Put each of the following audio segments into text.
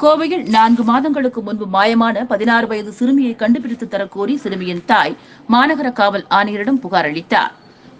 கோவையில் நான்கு மாதங்களுக்கு முன்பு மாயமான பதினாறு வயது சிறுமியை கண்டுபிடித்து தரக்கோரி சிறுமியின் தாய் மாநகர காவல் ஆணையரிடம் புகார் அளித்தார்.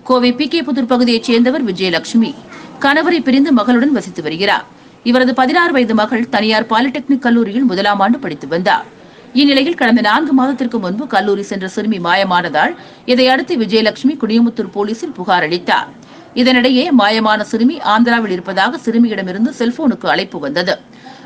கோவை பி. கே. புதூர் பகுதியைச் சேர்ந்தவர் விஜயலட்சுமி. கணவரை பிரிந்து மகளுடன் வசித்து வருகிறார். இவரது பதினாறு வயது மகள் தனியார் பாலிடெக்னிக் கல்லூரியில் முதலாம் ஆண்டு படித்து வந்தார். இந்நிலையில் கடந்த நான்கு மாதத்திற்கு முன்பு கல்லூரி சென்ற சிறுமி மாயமானதால் இதையடுத்து விஜயலட்சுமி குடியமுத்தூர் போலீசில் புகார் அளித்தார். இதனிடையே மாயமான சிறுமி ஆந்திராவில் இருப்பதாக சிறுமியிடமிருந்து செல்போனுக்கு அழைப்பு வந்தது.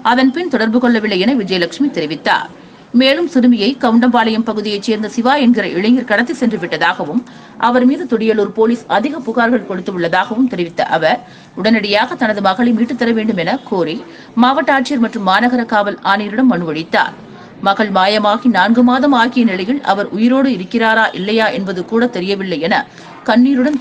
அதன் பின் தொடர்பு கொள்ளவில்லை என விஜயலட்சுமி தெரிவித்தார். மேலும் சிறுமியை கவுண்டம்பாளையம் பகுதியைச் சேர்ந்த சிவா என்கிற இளைஞர் கடத்தி சென்று விட்டதாகவும் அவர் மீது துடியலூர் போலீஸ் அதிக புகார்கள் கொடுத்துள்ளதாகவும் தெரிவித்த அவர் உடனடியாக தனது மகளை மீட்டுத் தர வேண்டும் என கோரி மாவட்ட ஆட்சியர் மற்றும் மாநகர காவல் ஆணையரிடம் மனு அளித்தார். மகள் மாயமாகி நான்கு மாதம் ஆகிய நிலையில் அவர் உயிரோடு இருக்கிறாரா இல்லையா என்பது கூட தெரியவில்லை என கண்ணீருடன்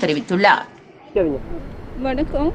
தெரிவித்துள்ளார். வணக்கம்.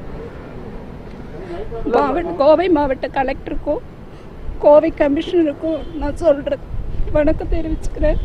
மாவட்ட கோவை மாவட்ட கலெக்டருக்கும் கோவை கமிஷனருக்கும் நான் சொல்கிறேன் வணக்கம் தெரிவிச்சுக்கிறேன்.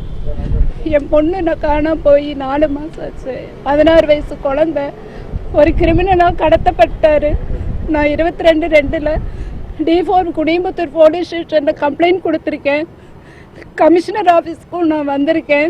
என் பொண்ணு நான் காணாம போய் நாலு மாதம் ஆச்சு. பதினாறு வயசு குழந்த. ஒரு கிரிமினலாக கடத்தப்பட்டார். நான் இருபத்தி ரெண்டு ரெண்டில் டி ஃபோர் குடியம்புத்தூர் போலீஸ் ஸ்டேஷனில் கம்ப்ளைண்ட் கொடுத்துருக்கேன். கமிஷனர் ஆஃபீஸ்க்கும் நான் வந்திருக்கேன்.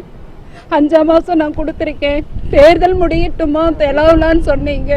அஞ்சாம் மாதம் நான் கொடுத்துருக்கேன். தேர்தல் முடியட்டுமா? தெலவலான்னு சொன்னீங்க.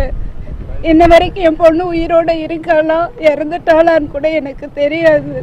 இன்ன வரைக்கும் என் பொண்ணு உயிரோட இருக்காளா? இறந்துட்டாளான்னு கூட எனக்கு தெரியாது.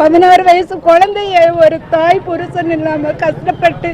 பதினாறு வயசு குழந்தைய ஒரு தாய் புருஷன் இல்லாமல் கஷ்டப்பட்டு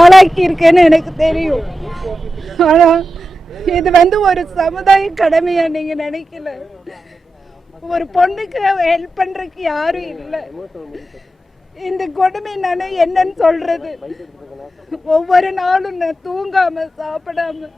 ஆளாக்கி இருக்கேன்னு எனக்கு தெரியும். ஆனால் இது வந்து ஒரு சமுதாய கடமையா நீங்க நினைக்கல. ஒரு பொண்ணுக்கு ஹெல்ப் பண்றதுக்கு யாரும் இல்லை. இந்த கொடுமை நான் என்னன்னு சொல்றது? ஒவ்வொரு நாளும் நான் தூங்காம சாப்பிடாம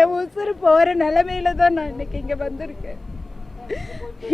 என் உசுறு போகிற நிலமையில தான் நான் இன்னைக்கு இங்கே வந்திருக்கேன்.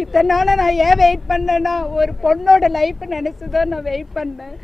இத்தனை நான் ஏன் வெயிட் பண்ணேன்னா ஒரு பொண்ணோட லைஃப் நினைச்சு தான் நான் வெயிட் பண்ணேன்.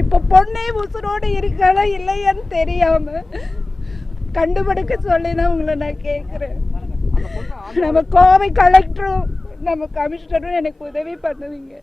இப்போ பொண்ணே உசுரோடு இருக்காளா இல்லையான்னு தெரியாம கண்டுபிடிக்க சொல்லி தான் உங்களை நான் கேட்குறேன் நம்ம கோவை கலெக்டரும் நம்ம கமிஷனரும் எனக்கு உதவி பண்ணுவீங்க.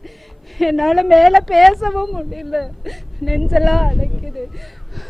என்னால் மேலே பேசவும் முடியல. நெஞ்செல்லாம் அடைக்குது.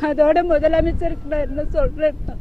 அதோட முதலமைச்சருக்கு நான் என்ன சொல்கிறேன்னா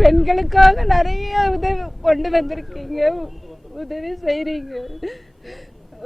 பெண்களுக்காக நிறைய உதவி கொண்டு வந்திருக்கீங்க. உதவி செய்கிறீங்க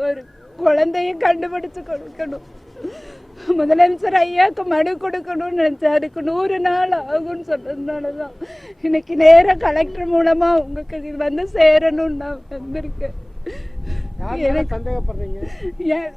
ஒரு குழந்தைய கண்டுபிடிச்சு கொடுக்கணும். முதலமைச்சர் ஐயாவுக்கு மனு கொடுக்கணும்னு நினைச்சேன் அதுக்கு நூறு நாள் ஆகும்னு சொன்னதுனால தான் இன்னைக்கு நேராக கலெக்டர் மூலமா உங்களுக்கு இது வந்து சேரணும்னு நான் வந்திருக்கேன். ஏன்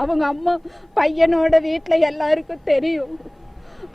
அவங்க அம்மா பையனோட வீட்டில் எல்லாருக்கும் தெரியும்.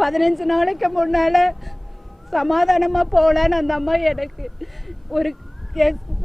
பதினஞ்சு நாளைக்கு முன்னால சமாதானமா போகலான்னு அந்த அம்மா எனக்கு ஒரு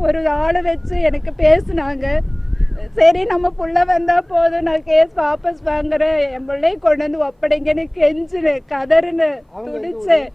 ஒரு ஆளை வச்சு எனக்கு பேசுனாங்க. சரி நம்ம புள்ள வந்தா போதும். நான் கேஸ் வாபஸ் வாங்குறேன். என் பிள்ளைய கொண்டு வந்து ஒப்படைங்கன்னு கெஞ்சினேன் கதறுன்னு துடிச்சேன்.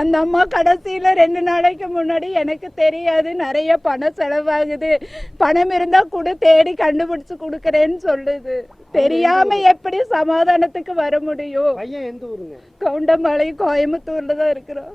அந்த அம்மா கடைசியில ரெண்டு நாளைக்கு முன்னாடி எனக்கு தெரியாது நிறைய பணம் செலவாகுது. பணம் இருந்தா கூட தேடி கண்டுபிடிச்சு கொடுக்கறேன்னு சொல்லுது. தெரியாம எப்படி சமாதானத்துக்கு வர முடியும்? கவுண்டமலை கோயம்புத்தூர்ல தான் இருக்கிறோம்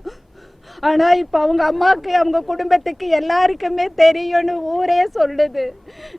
ஆனா இப்ப அவங்க அம்மாக்கு அவங்க குடும்பத்துக்கு எல்லாருக்குமே தெரியும்னு ஊரே சொல்லுது.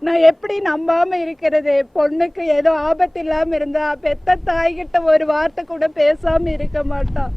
நான் எப்படி நம்பாம இருக்கிறது? பொண்ணுக்கு ஏதோ ஆபத்து இல்லாம இருந்தா பெத்த தாய்கிட்ட ஒரு வார்த்தை கூட பேசாம இருக்க மாட்டான்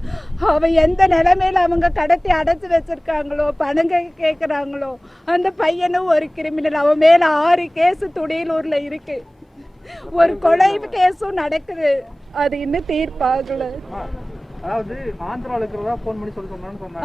அவ எந்த நிலைமையில அவங்க கடத்தி அடைச்சு வச்சிருக்காங்களோ பணங்க கேக்குறாங்களோ அந்த பையனும் ஒரு கிரிமினல் அவன் மேல ஆறு கேஸ் துடியலூர்ல இருக்கு. ஒரு கொலை கேஸும் நடக்குது. அது இன்னும் தீர்ப்பாகல. அதாவது ஆந்திரால இருக்கிறதா ஃபோன் பண்ணி சொல்லி சொன்னான்னு சொன்னாங்க.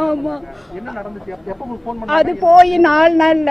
என்ன நடந்துச்சு? எப்ப- உங்களுக்கு ஃபோன் அது போய் நாலு நாள்ல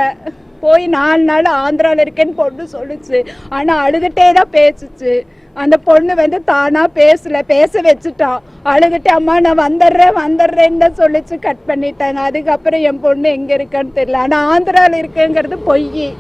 போய் நாலு நாள் ஆந்திரால இருக்கேன்னு பொண்ணு சொல்லுச்சு. ஆனா அழுதுட்டே தான் பேசுச்சு. அந்த பொண்ணு வந்து தானா பேசல பேச வச்சுட்டா. அழுதுட்டு அம்மா நான் வந்துடுறேன் வந்துடுறேன்னு சொல்லிச்சு கட் பண்ணிட்டாங்க அதுக்கப்புறம் என் பொண்ணு எங்க இருக்கான்னு தெரியல. ஆனா ஆந்திரால இருக்குங்கிறது பொய்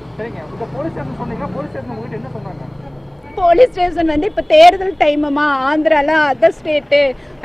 போலீஸ் ஸ்டேஷன் வந்து இப்போ தேர்தல் டைமுமா ஆந்திராவில் அதர் ஸ்டேட்டு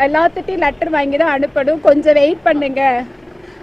எல்லாத்துட்டையும் லெட்டர் வாங்கி தான் அனுப்பணும். கொஞ்சம் வெயிட் பண்ணுங்கள்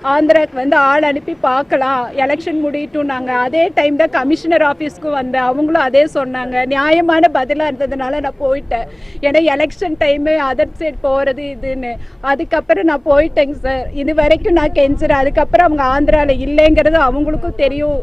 ஆந்திராக்கு வந்து ஆள் அனுப்பி பார்க்கலாம். எலெக்ஷன் முடியட்டும் நாங்கள் அதே டைம் தான் கமிஷனர் ஆஃபீஸ்க்கும் வந்தேன். அவங்களும் அதே சொன்னாங்க. நியாயமான பதிலாக இருந்ததுனால நான் போயிட்டேன். ஏன்னா எலெக்ஷன் டைமு அதர் சைட் போகிறது இதுன்னு. அதுக்கப்புறம் நான் போயிட்டேங்க சார் இது வரைக்கும் நான் கெஞ்சுறேன். அதுக்கப்புறம் அவங்க ஆந்திராவில் இல்லைங்கிறது அவங்களுக்கும் தெரியும்.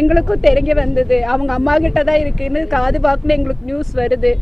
எங்களுக்கும் தெரிஞ்ச வந்தது. அவங்க அம்மா கிட்ட தான் இருக்குன்னு காது வாக்குல எங்களுக்கு நியூஸ் வருது.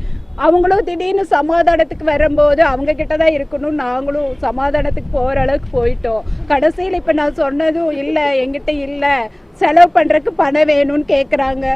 அவங்களும் திடீர்னு சமாதானத்துக்கு வரும்போது அவங்க கிட்ட தான் இருக்கணும் நாங்களும் சமாதானத்துக்கு போகிற அளவுக்கு போயிட்டோம். கடைசியில் இப்போ நான் சொன்னதும் இல்லை எங்கிட்ட இல்லை. செலவு பண்ணுறதுக்கு பணம் வேணும்னு கேட்குறாங்க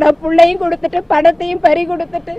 நான் பிள்ளையும் கொடுத்துட்டு பணத்தையும் பறி கொடுத்துட்டு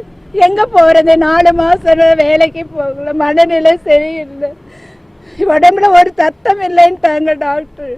எங்கே போகிறது நாலு மாதம் வேலைக்கு போகல மனநிலை சரியில்லை. உடம்புல ஒரு சத்தம் இல்லைன்ட்டாங்க டாக்டர்.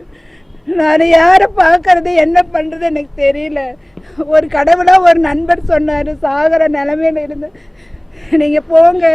நான் யாரை பார்க்கறது என்ன பண்ணுறது எனக்கு தெரியல. ஒரு கடவுளாக ஒரு நண்பர் சொன்னார் சாகிற நிலமையில இருந்து. நீங்கள் போங்க.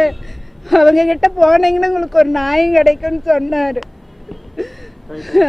அவங்க கிட்ட போனீங்கன்னா உங்களுக்கு ஒரு நியாயம் கிடைக்கும்னு சொன்னார்.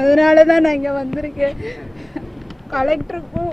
அதனால தான் நான் இங்கே வந்திருக்கேன். கலெக்டருக்கும்